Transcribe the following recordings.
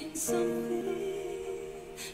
in something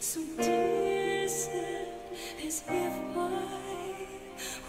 so distant as if I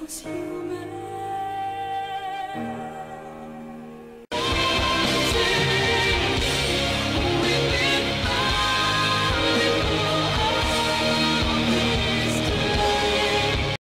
was human.